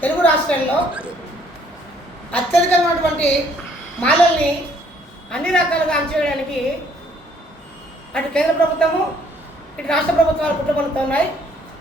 తెలుగు రాష్ట్రాల్లో అత్యధికమైనటువంటి మాలల్ని అన్ని రకాలుగా అణచివేయడానికి అటు కేంద్ర ప్రభుత్వము ఇటు రాష్ట్ర ప్రభుత్వాలు కుట్రపడుతున్నాయి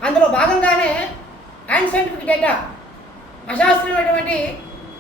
అందులో భాగంగానే అండ్ సైంటిఫిక్ డేటా అశాస్త్రీయమైనటువంటి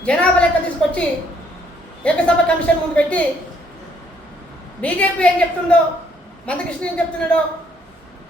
జనాభా లెక్క తీసుకొచ్చి ఏకసభ కమిషన్ ముందు పెట్టి బీజేపీ ఏం చెప్తుందో మందకృష్ణ ఏం చెప్తున్నాడో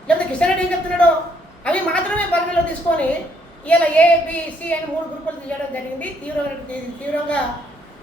లేకపోతే కిషన్ రెడ్డి ఏం చెప్తున్నాడో అవి మాత్రమే పరిగణలో తీసుకొని ఇలా ఏబిసి అని మూడు గ్రూపులు తీయడం జరిగింది. తీవ్రంగా తీవ్రంగా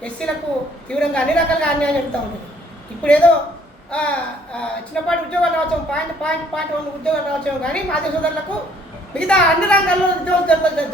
ఎస్సీలకు తీవ్రంగా అన్ని రకాలుగా అన్యాయం జరుగుతూ ఉంటుంది ఇప్పుడు ఏదో చిన్నపాటి ఉద్యోగాలు రావచ్చు పాయింట్ పాయింట్ పాయింట్ వన్ ఉద్యోగాలు రావచ్చు కానీ మాది సోదరులకు మిగతా అన్ని రంగాల్లో ఉద్యోగం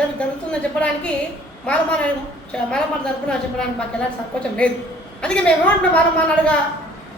జరుగుతుందని చెప్పడానికి మాలమాన మాలమాన తరపున చెప్పడానికి మాకు ఎలాంటి సంకోచం లేదు. అందుకే మేము ఏమంటున్నాం మాలమానాడుగా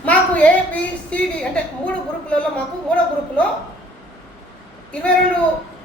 మాకు ఏబిసిడి అంటే మూడు గ్రూపులలో మాకు మూడో గ్రూపులో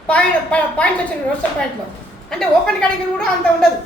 పాయింట్ పాయింట్స్ వచ్చింది రోస్టర్ పాయింట్లో. అంటే ఓపెన్ కేటగిరీ కూడా అంత ఉండదు.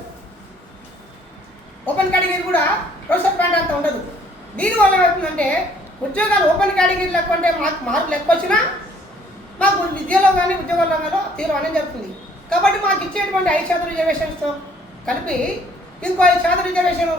ఓపెన్ కేటగిరీ కూడా రోస్టర్ పాయింట్ అంత ఉండదు. దీనివల్ల ఏమవుతుందంటే ఉద్యోగాలు ఓపెన్ కేటగిరీ లేకుంటే మాకు మార్కులు ఎక్కువ వచ్చినా మాకు విద్యలో కానీ ఉద్యోగాల్లో కానీ తీరు అనేది జరుగుతుంది. కాబట్టి మాకు ఇచ్చేటువంటి ఐదు శాతం రిజర్వేషన్స్తో కలిపి ఇంకో ఐదు శాతం రిజర్వేషన్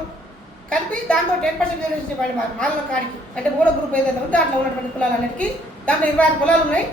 కలిపి దాంట్లో టెన్ పర్సెంట్ రిజర్వేషన్ ఇవ్వండి మాకు మాల కాడికి అంటే మూడో గ్రూప్ ఏదైతే ఉంటే దాంట్లో ఉన్నటువంటి కులాలన్నిటికీ దాంట్లో ఇరవై ఆరు కులాలు ఉన్నాయి.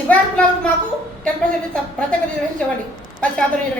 ఇరవై ఆరు కులాలకు మాకు టెన్